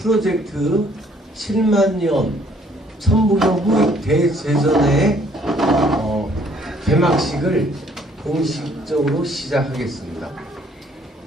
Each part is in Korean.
프로젝트 7만 년 천부경 후익 대제전의 어, 개막식을 공식적으로 시작하겠습니다.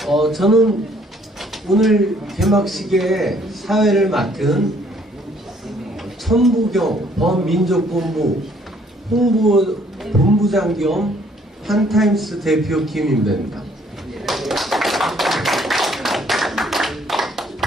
어, 저는 오늘 개막식의 사회를 맡은 천부경 범민족본부 홍보 본부장 겸 한타임스 대표 김인배입니다.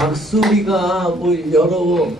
박소리가 뭐 여러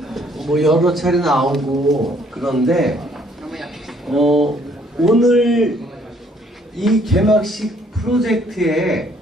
뭐 여러 차례 나오고 그런데 어 오늘 이 개막식 프로젝트의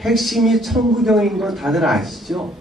핵심이 천부경인 건 다들 아시죠?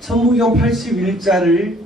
천부경 81자를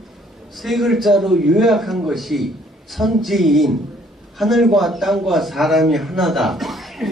세 글자로 요약한 것이 선지인 하늘과 땅과 사람이 하나다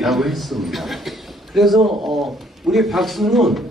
라고 했습니다. 그래서 어, 우리 박수는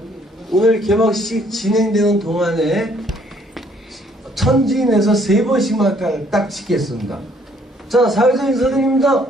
오늘 개막식 진행되는 동안에 천지인에서 세 번씩만 딱, 딱 찍겠습니다. 자, 사회자 인사드립니다.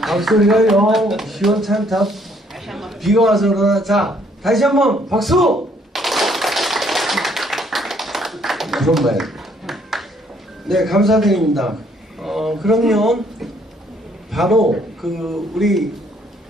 박소리가 영 시원찮다. 비가 와서 그러나 자 다시 한번 박수. 그런 말. 네 감사드립니다. 어 그러면 바로 그 우리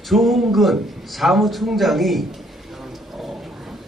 조은근 사무총장이 어,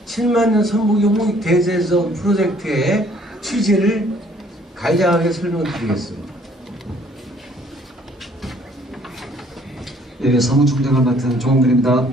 7만년 선북이 홍익 대제선 프로젝트의 취지를 간략하게 설명드리겠습니다. 예, 사무총장을 맡은 조홍근입니다.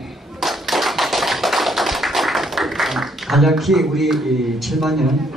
간략히 우리 7만년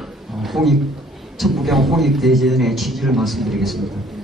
홍익 천부경 홍익 대제전의 취지를 말씀드리겠습니다.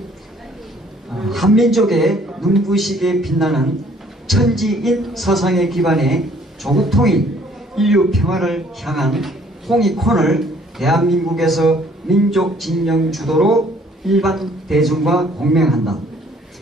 어, 한민족의 눈부시게 빛나는 천지인 사상의 기반에 조국 통일, 인류 평화를 향한 홍익콘을 대한민국에서 민족 진영 주도로 일반 대중과 공명한다.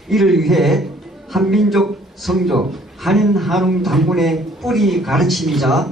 이를 위해 한민족 성조 한인 한웅 당군의 뿌리 가르침이자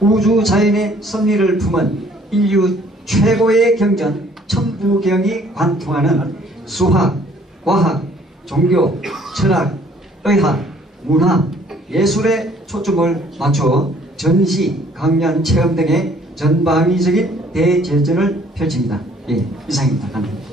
우주 자연의 섭리를 품은 인류 최고의 경전 천부경이 관통하는 수학, 과학, 종교, 철학, 의학, 문화, 예술에 초점을 맞춰 전시, 강연, 체험 등의 전방위적인 대제전을 펼칩니다. 예, 이상입니다. 감사합니다.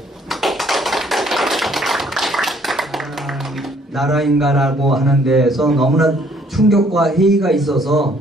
나라인가라고 하는 데에서 너무나 충격과 회의가 있어서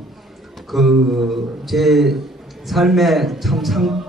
그 제 삶의 참상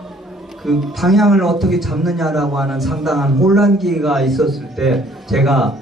그 방향을 어떻게 잡느냐라고 하는 상당한 혼란기가 있었을 때 제가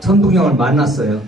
천부경을 만났어요.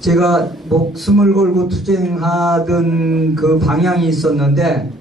제가 목숨을 걸고 투쟁하던 그 방향이 있었는데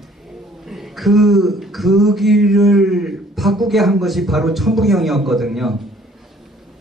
그, 그 길을 바꾸게 한 것이 바로 천부경이었거든요.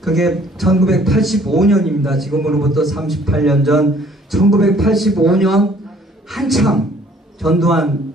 그게 1985년입니다. 지금으로부터 38년 전 1985년 한참 전두환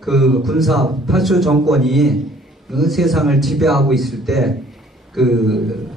그 군사 파쇼 정권이 그 세상을 지배하고 있을 때 그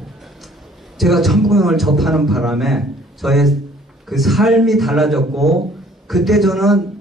제가 천부경을 접하는 바람에 저의 그 삶이 달라졌고 그때 저는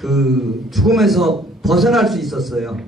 그 죽음에서 벗어날 수 있었어요.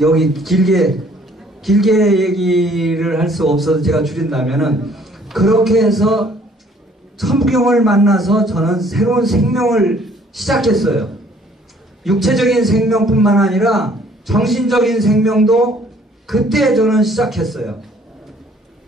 여기 길게 길게 얘기를 할 수 없어서 제가 줄인다면은 그렇게 해서 천부경을 만나서 저는 새로운 생명을 시작했어요. 육체적인 생명뿐만 아니라 정신적인 생명도 그때 저는 시작했어요.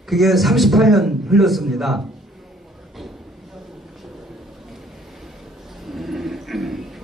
그게 38년 흘렀습니다.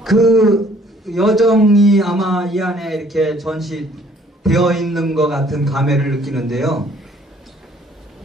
그 여정이 아마 이 안에 이렇게 전시되어 있는 것 같은 감회를 느끼는데요.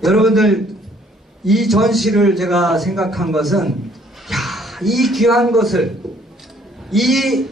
여러분들 이 전시를 제가 생각한 것은 야, 이 귀한 것을 이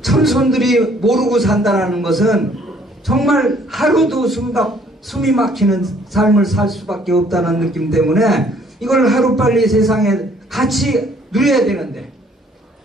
천손들이 모르고 산다라는 것은 정말 하루도 숨박, 숨이 막히는 삶을 살 수밖에 없다는 느낌 때문에 이걸 하루빨리 세상에 같이 누려야 되는데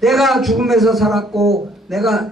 내가 죽음에서 살았고 내가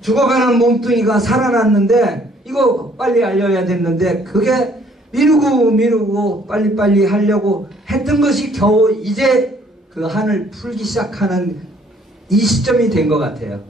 죽어가는 몸뚱이가 살아났는데 이거 빨리 알려야 됐는데 그게 미루고 미루고 빨리빨리 하려고 했던 것이 겨우 이제 그 한을 풀기 시작하는 이 시점이 된 것 같아요.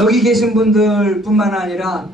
여기 계신 분들 뿐만 아니라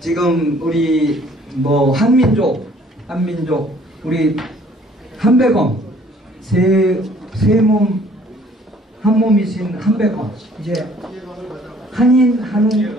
지금 우리 뭐 한민족, 한민족, 우리 한백엄, 세, 세 몸, 한 몸이신 한백엄. 이제 한인, 한웅,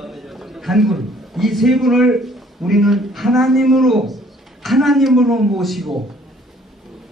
한군, 이 세 분을 우리는 하나님으로, 하나님으로 모시고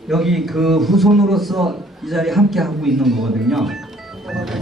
여기 그 후손으로서 이 자리에 함께 하고 있는 거거든요.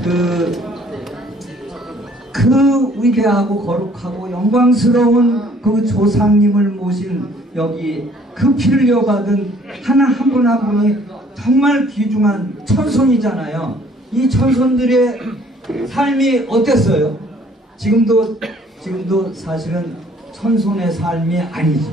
그, 그 위대하고 거룩하고 영광스러운 그 조상님을 모신 여기 그 피를 이어받은 하나 한 분한 분이 정말 귀중한 천손이잖아요. 이 천손들의 삶이 어땠어요? 지금도 지금도 사실은 천손의 삶이 아니지.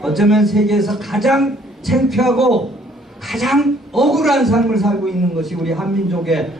어쩌면 세계에서 가장 창피하고 가장 억울한 삶을 살고 있는 것이 우리 한민족의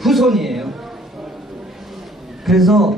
후손이에요. 그래서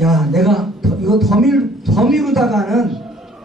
야 내가 더- 이거 더, 밀, 더 미루다가는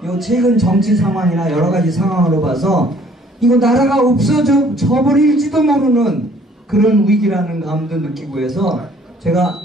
요 최근 정치 상황이나 여러 가지 상황으로 봐서 이거 나라가 없어져 버릴지도 모르는 그런 위기라는 감도 느끼고 해서 제가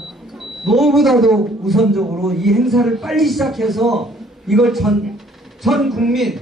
무엇보다도 우선적으로 이 행사를 빨리 시작해서 이걸 전, 전 국민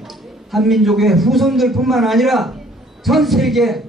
한민족의 후손들 뿐만 아니라 전 세계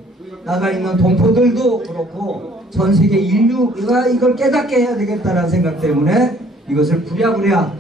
나가 있는 동포들도 그렇고 전 세계 인류가 이걸 깨닫게 해야 되겠다라는 생각 때문에 이것을 부랴부랴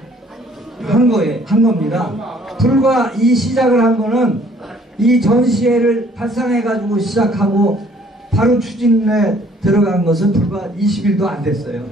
한 거에 한 겁니다. 불과 이 시작을 한 거는 이 전시회를 발상해 가지고 시작하고 바로 추진에 들어간 것은 불과 20일도 안 됐어요.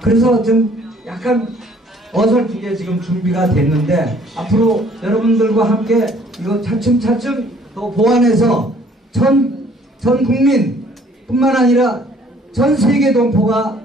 그래서 좀 약간 어설프게 지금 준비가 됐는데 앞으로 여러분들과 함께 이거 차츰차츰 더 보완해서 전, 전 국민 뿐만 아니라 전 세계 동포가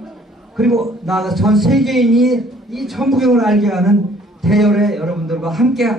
그리고 나아가 전 세계인이 이 천부경을 알게 하는 대열에 여러분들과 함께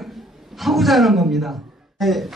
하고자 하는 겁니다. 네,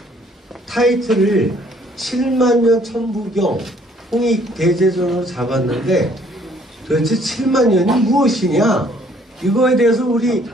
타이틀을 7만 년 천부경 홍익 대제전으로 잡았는데 도대체 7만 년이 무엇이냐 이거에 대해서 우리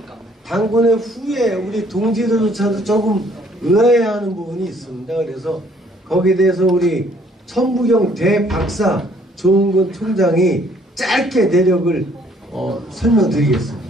당군의 후에 우리 동지들조차도 조금 의아해하는 부분이 있습니다. 그래서 거기에 대해서 우리 천부경 대박사 조은근 총장이 짧게 내력을 어, 설명드리겠습니다.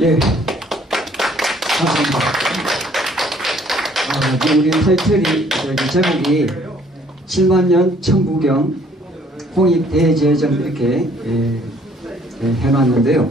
예. 감사합니다. 아, 지금 우리 타이틀이, 저기 제목이 7만년 천부경 홍익 대제정 이렇게 예, 예, 해놨는데요.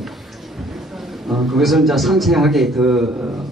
어, 그것을 이제 상세하게 그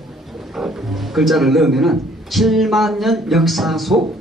어, 글자를 넣으면은 7만년 역사 속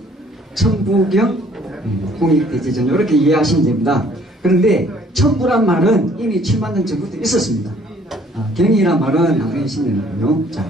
천부경 음, 홍익 대제정 이렇게 이해하시면 됩니다. 그런데 천부란 말은 이미 7만 년 전부터 있었습니다. 아, 경이란 말은 나중에 신년이군요. 자,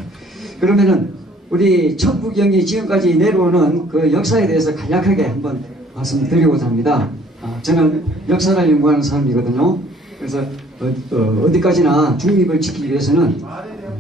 그러면은 우리 천부경이 지금까지 내려오는 그 역사에 대해서 간략하게 한번 말씀드리고자 합니다. 아, 저는 역사를 연구하는 사람이거든요. 그래서 어, 디까지나 중립을 지키기 위해서는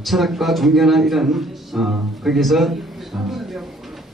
철학과 종교나 이런 어, 거기에서 어,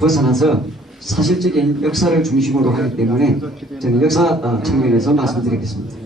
벗어나서 사실적인 역사를 중심으로 하기 때문에 저는 역사 어, 측면에서 말씀드리겠습니다.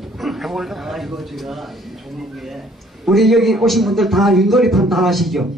우리 여기 오신 분들 다 윷놀이판 다 하시죠?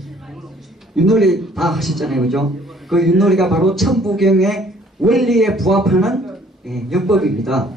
윷놀이 다 하셨잖아요, 그죠? 그 윷놀이가 바로 천부경의 원리에 부합하는 예, 역법입니다.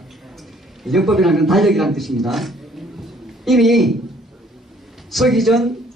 역법이라는 건 달력이라는 뜻입니다. 이미 서기전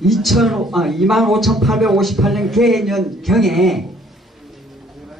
2000, 아, 25,858년 개년 경에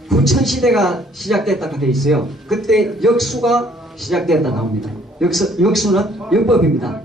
구천시대가 시작됐다고 되어 있어요. 그때 역수가 시작됐다 나옵니다. 역수, 역수는 역법입니다.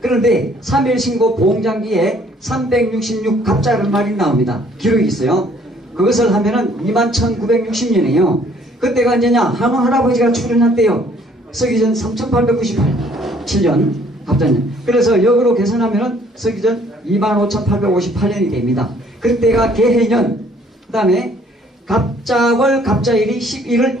그런데 3일 신고 보홍장기에 366 갑자라는 말이 나옵니다. 기록이 있어요. 그것을 하면은 21,960년이에요. 그때가 언제냐? 한우 할아버지가 출연했대요. 서기전 3898년 갑자년. 그래서 역으로 계산하면은 서기전 25,858년이 됩니다. 그때가 개해년. 그 다음에 갑자월 갑자일이 11월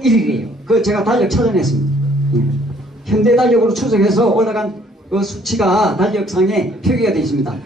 1일이에요. 그 제가 달력 찾아냈습니다. 예. 현대 달력으로 추적해서 올라간 그 수치가 달력상에 표기가 되어 있습니다.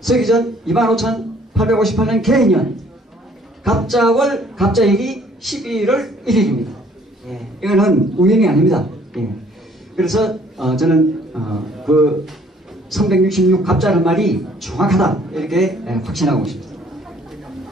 서기 전 25,858년 개년 갑자월 갑자일이 11월 1일입니다. 예. 이거는 우연이 아닙니다. 예. 그래서 어, 저는 어, 그 366 갑자는 말이 정확하다 이렇게 예, 확신하고 있습니다.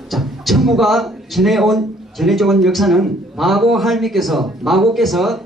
자, 천부가 전해온 전해져온 역사는 마고 할미께서 마고께서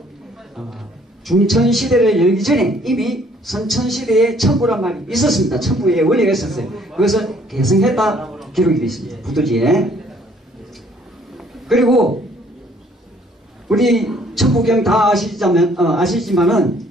어, 중천 시대를 열기 전에 이미 선천 시대에 천부란 말이 있었습니다. 천부의 원리가 있었어요. 그것을 개성했다 기록이 되어 있습니다. 부도지에. 그리고 우리 천부경 다 아시자면 어, 아시지만은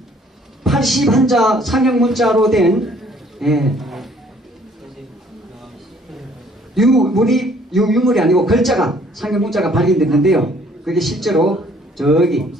80한자 상형 문자로 된 예, 유물이 유, 유물이 아니고 글자가 상형 문자가 발견됐는데요. 그게 실제로 저기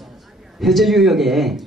해저유역에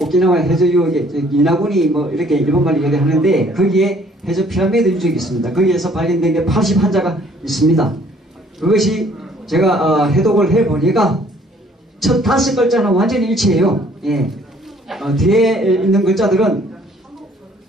오키나와 해저 유역에 저 이나군이 뭐 이렇게 일본말로 얘기하는데 거기에 해저 피라미드 유적이 있습니다. 거기에서 발견된 게 80한자가 있습니다. 그것이 제가 어, 해독을 해보니까 첫 다섯 글자는 완전히 일치해요. 예. 어, 뒤에 있는 글자들은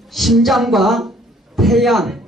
심장과 태양,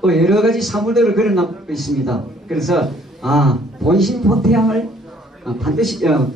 또 여러 가지 사물들을 그려놓고 있습니다. 그래서 아 본심 본태양을 어, 반드시 어,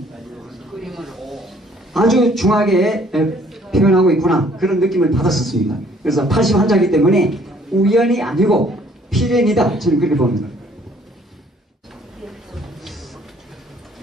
아주 중하게 에, 표현하고 있구나 그런 느낌을 받았었습니다. 그래서 81자이기 때문에 우연이 아니고 필연이다 저는 그렇게 봅니다.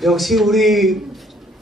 역시 우리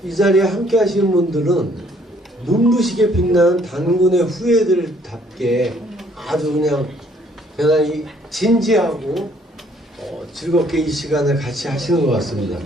이 자리에 함께 하시는 분들은 눈부시게 빛나는 단군의 후예들답게 아주 그냥 대단히 진지하고 어, 즐겁게 이 시간을 같이 하시는 것 같습니다.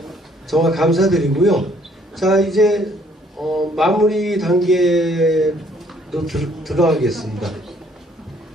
정말 감사드리고요. 자 이제 어, 마무리 단계로 들, 들어가겠습니다.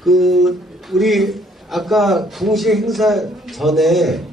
그 우리 아까 공식 행사 전에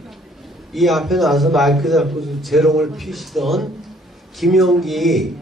이 앞에 나와서 마이크 잡고 재롱을 피시던 김영기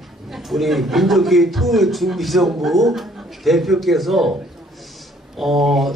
우리 민족의 투 준비정부 대표께서 어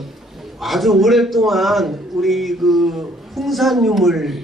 아주 오랫동안 우리 그 홍산 유물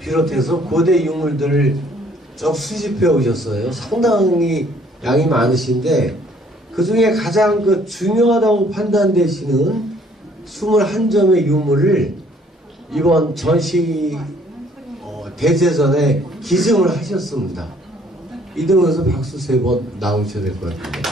비롯해서 고대 유물들을 쭉 수집해 오셨어요. 상당히 양이 많으신데 그 중에 가장 그 중요하다고 판단되시는 21점의 유물을 이번 전시 어, 대제전에 기증을 하셨습니다. 이등에서 박수 세 번 나오셔야 될 것 같아요.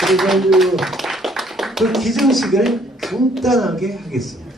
그래서 그, 그 기증식을 간단하게 하겠습니다.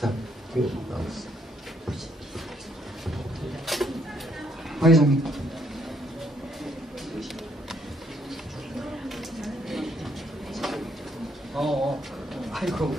자, 지 박 회장님. 어, 아이고.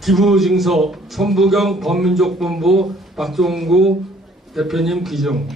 기부증서 천부경 범민족본부 박종구 대표님 기증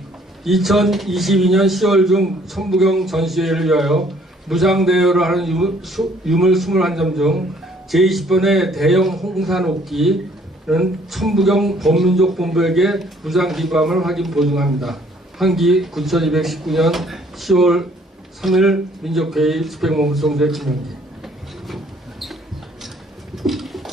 2022년 10월 중 천부경 전시회를 위하여 무상대여를 하는 유물, 수- 유물 21점 중 제20번의 대형 홍산 옥기는 천부경 범민족 본부에게 무상 기부함을 확인 보증합니다. 한기 9219년 10월 3일 민족회의 집행본부총재 김영기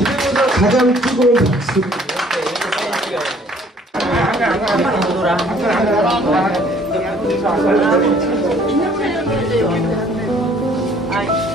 이등에서 가장 뜨거운 박수. 예.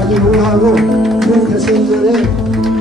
아주 농하고 그 대선 전에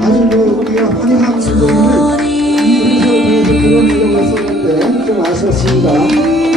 아주 뭐 우리가 환영한 운동을 이 행사를 통해서 그런 운동을 했었는데 좀. 감사합니다.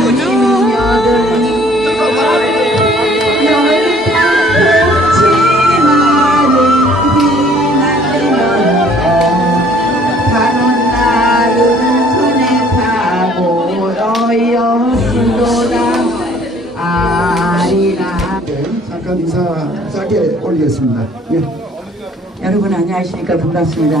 하십니까 반갑습니다.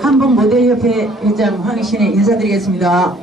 한국 모델협회 회장 황희신에 인사드리겠습니다.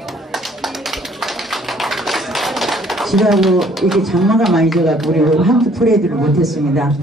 지라고 이렇게 장마가 많이 져갖고 우리 한국 프레이드를 못했습니다.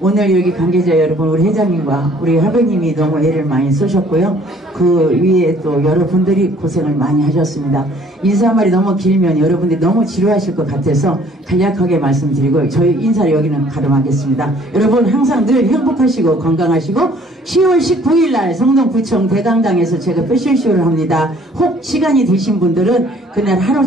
오늘 여기 관계자 여러분 우리 회장님과 우리 할머님이 너무 애를 많이 쓰셨고요. 그 위에 또 여러분들이 고생을 많이 하셨습니다. 인사 말이 너무 길면 여러분들이 너무 지루하실 것 같아서 간략하게 말씀드리고 저희 인사를 여기는 가름하겠습니다. 여러분 항상 늘 행복하시고 건강하시고 10월 19일 날 성동구청 대강당에서 제가 패션쇼를 합니다. 혹 시간이 되신 분들은 그날 하루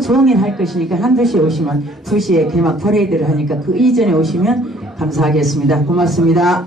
종일 할 것이니까 한두 시에 오시면 2시에 개막 퍼레이드를 하니까 그 이전에 오시면 감사하겠습니다. 고맙습니다.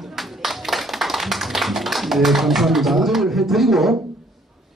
네, 감사합니다. 정정을 해드리고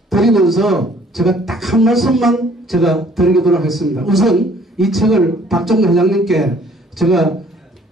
드리면서 제가 딱 한 말씀만 제가 드리도록 하겠습니다. 우선 이 책을 박정근 회장님께 제가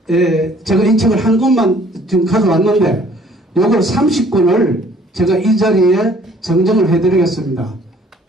에, 제가 이 책을 한 권만 지금 가져왔는데 요걸 30권을 제가 이 자리에 정정을 해드리겠습니다.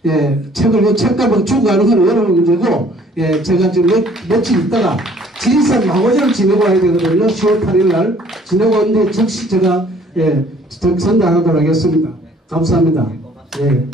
예, 책을 요 책값을 주고 가는 건 여러 문제고 예, 제가 지금 몇, 며칠 있다가 지리산 마고제를 지내고 와야 되거든요. 10월 8일 날 지내고 왔는데 즉시 제가 예, 전- 전달하도록 하겠습니다. 감사합니다. 예.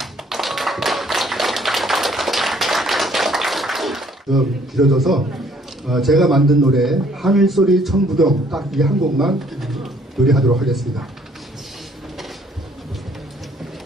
좀 길어져서 어, 제가 만든 노래 하늘소리 천부경 딱 이 한 곡만 노래하도록 하겠습니다.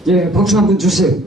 예, 박수 한 번 주세요.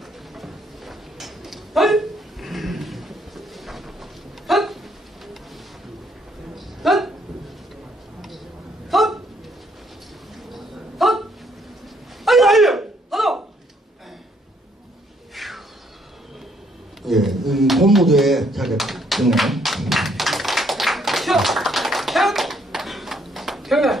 네.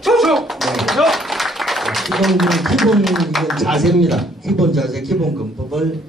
조수! 기본, 기본 자세입니다. 기본 자세, 기본 근법을,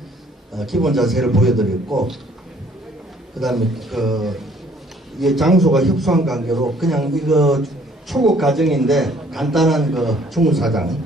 어, 기본 자세를 보여드렸고, 그 다음에, 그, 예, 장소가 협소한 관계로 그냥 이거 초급 과정인데 간단한 그 중사장.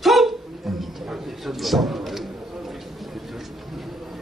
총! 음, 총!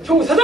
총사장!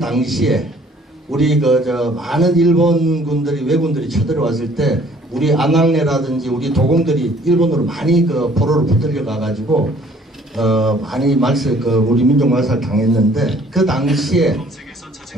당시에 우리 그 저 많은 일본 군들이 왜군들이 쳐들어왔을 때 우리 안학내라든지 우리 도공들이 일본으로 많이 그 포로를 붙들려 가가지고 어 많이 말살 그 우리 민족 말살 당했는데 그 당시에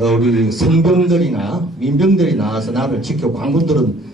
어 우리 성병들이나 민병들이 나와서 나를 지켜 관군들은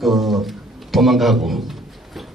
그 도망가고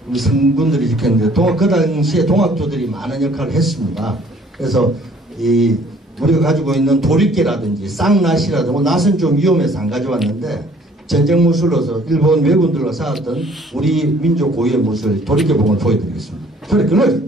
우리 성군들이 지켰는데 동, 그 당시에 동학조들이 많은 역할을 했습니다. 그래서 이 우리가 가지고 있는 도립개라든지 쌍낫이라든지 뭐 낫은 좀 위험해서 안 가져왔는데 전쟁 무술로서 일본 왜군들과 싸웠던 우리 민족 고유의 무술 도립개봉을 보여드리겠습니다. 그래, 그래.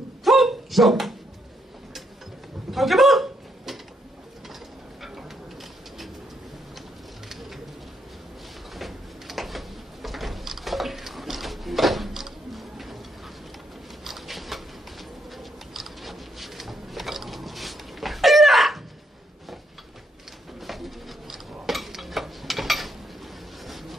시작. 도립개봉!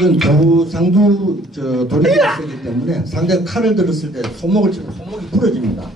이건 두 상두 저 도리가 쓰기 때문에 상대가 칼을 들었을 때 손목을 치면 손목이 부러집니다.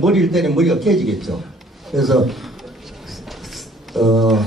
머리를 때리면 머리가 깨지겠죠. 그래서 어,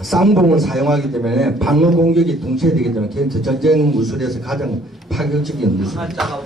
쌍봉을 사용하기 때문에 방어 공격이 동시에 되기 때문에 걔는 전쟁 무술에서 가장 파격적인 무술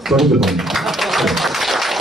도리교본입니다.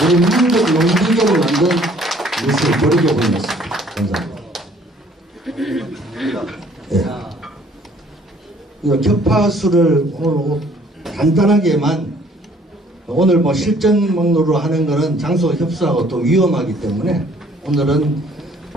우리 민족 용기계를 만든 무술 도리교본이었습니다. 감사합니다. 예. 이거 격파수를 오늘 간단하게만 오늘 뭐 실전목로로 하는 거는 장소가 협소하고 또 위험하기 때문에 오늘은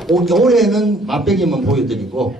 올- 올해는 맛배기만 보여드리고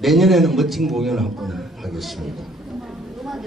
내년에는 멋진 공연을 한 번 하겠습니다.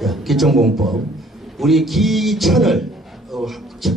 예, 기천공법 우리 기천을 어, 저-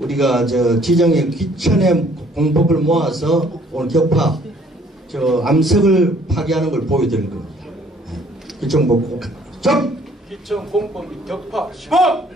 우리가 저 지정의 기천의 공법을 모아서 오늘 격파 저 암석을 파괴하는 걸 보여드릴 겁니다. 기천공법 정! 기청 공법 및 격파 시범!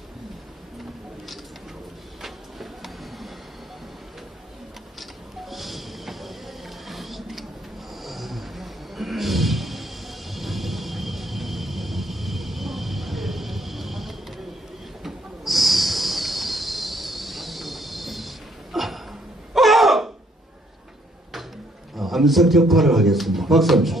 어, 암석 격파를 하겠습니다. 박수 한번 주세요.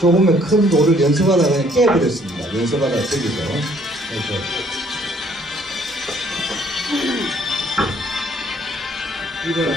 조금의 큰 돌을 연습하다가 그냥 깨버렸습니다. 연습하다가 저기서. 이거는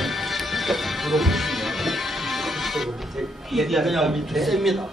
이게 그냥 밑에 셉니다.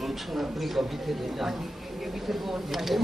엄청난 그러니까 밑에 되냐.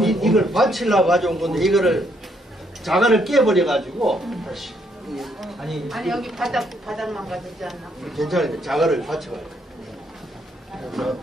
이- 이걸 받치려고 가져온 건데 이거를 자갈을 깨버려 가지고 다시 아니 아니 여기 바닥 바닥만 가지지 않나? 괜찮아요. 자갈을 받쳐가요. 저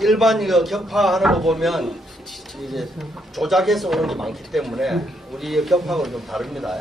일반 이거 격파하는 거 보면 이제 조작해서 오는 게 많기 때문에 우리 격파하고는 좀 다릅니다.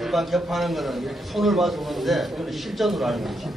일반 격파하는 거는 이렇게 손을 봐서 오는데 이거는 실전으로 하는 거죠.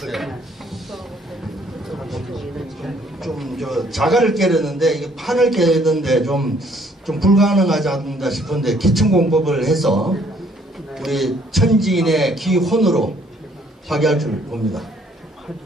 그래. 좀 저 자갈을 깨렸는데 이게 판을 깨는데 좀 좀 불가능하지 않나 싶은데 기층 공법을 해서 우리 천지인의 기혼으로 파괴할 줄 봅니다.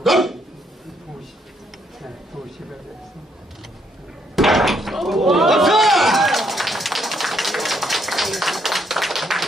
네!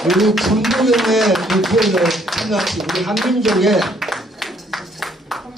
우리 천부경의 그 기운을 생각시 우리 한민족의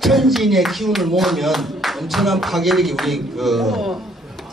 천지인의 기운을 모으면 엄청난 파괴력이 우리 그,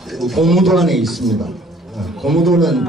그 고무도 안에 있습니다. 어, 고무도는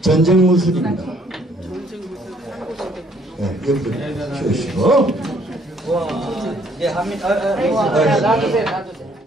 전쟁 무술입니다. 네, 옆으로 치우시고. 예, 아,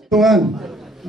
동안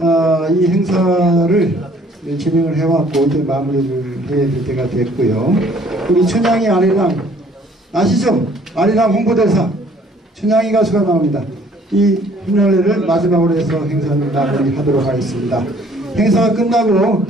어, 이 행사를 진행을 해왔고 이제 마무리를 해야 될 때가 됐고요. 우리 춘향이 아리랑 아시죠? 아리랑 홍보대사 춘향이 가수가 나옵니다. 이 휘날레를 마지막으로 해서 행사를 마무리하도록 하겠습니다. 행사가 끝나고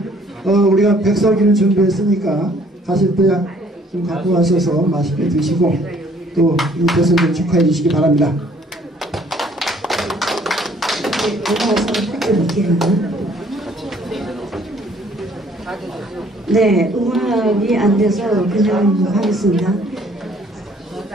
어, 우리가 백설기를 준비했으니까 가실 때 좀 갖고 가셔서 맛있게 드시고 또 이 대선을 축하해 주시기 바랍니다. 네, 음악이 안 돼서 그냥 하겠습니다.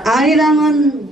아리랑은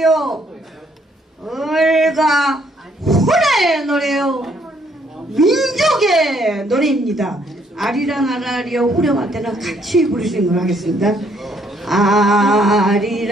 소리요, 을과 혼의 노래요, 민족의 노래입니다. 아리랑 아라리요 후렴한테는 같이 부르시는 걸 하겠습니다. 아리랑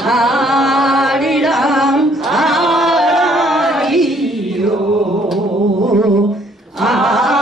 아리랑 아라리요 아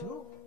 Show.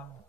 啊。